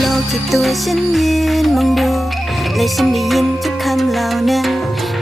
โลกที่ตัวฉันยืนมองดู และฉันได้ยินทุกคำเหล่านั้น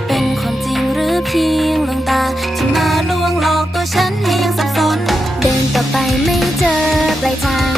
เป็นความจริงหรือเพียงลวงตา ที่มาลวงหลอกตัวฉันให้ยังสับสน เดินต่อไปไม่เจอปลายทาง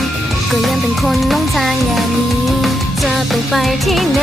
ก็ยังเป็นคนลงทางอย่างนี้ จะต้องไปที่ไหน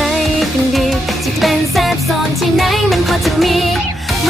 กันดีที่เป็นแซฟโซนที่ไหนมันพอจะมี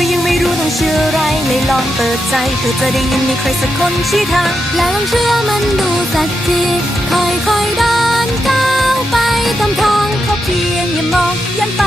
เมื่อยังไม่รู้ต้องเชื่ออะไรเลยลองเปิดใจเพื่อจะได้ยินมีใครสักคนชี้ทาง แล้วลองเชื่อมันดูสักทีค่อยๆเดินก้าวไปตามทางเขาเพียงอย่ามองย้อนไป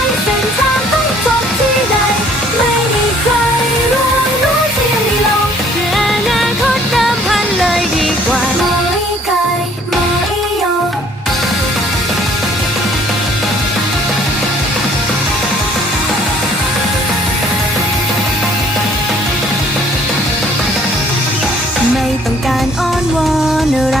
ต้องการอ้อนวอนอะไร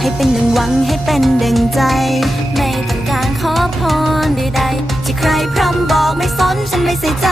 ให้เป็นดังหวังให้เป็นดังใจ ไม่ต้องการขอพรใดๆที่ใครพร่ำบอกไม่สนฉันไม่ใส่ใจ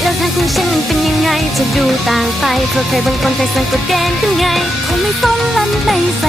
แล้วทางของฉันมันเป็นยังไงจะดูต่างไปเพราะใครบางคนใครสังกฎเกณฑ์ขึ้นไงคงไม่สนและไม่ใส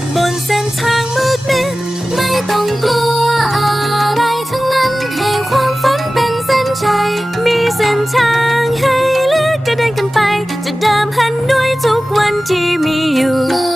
ดบนเส้นทางมืดมิด ไม่ต้องกลัวอะไรทั้งนั้นให้ความฝันเป็นเส้นชัย มีเส้นทางให้เลือกก็เดินกันไป จะเดิมพันด้วยทุกวันที่มีอยู่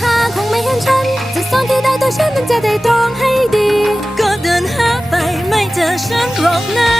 หาคงไม่เห็นฉัน จะซ่อนที่ใดตัวฉันมันจะได้ตรองให้ดี ก็เดินหาไปไม่เจอฉันหรอกนะ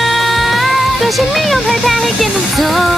แต่ฉันไม่ยอมแพ้แพ้ให้เกมต้องจบ